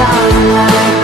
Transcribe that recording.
sunlight.